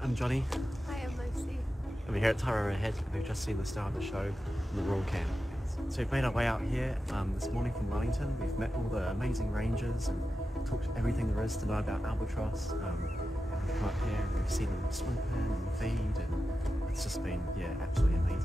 I'm Johnny. Hi, I'm Lucy. And we're here at Taiaroa Head. We've just seen the start of the show, in the Royal Cam. So we've made our way out here um, this morning from Wellington. We've met all the amazing rangers and talked everything there is to know about albatross. Um, we've come up here and we've seen them swim and feed and it's just been, yeah, absolutely amazing.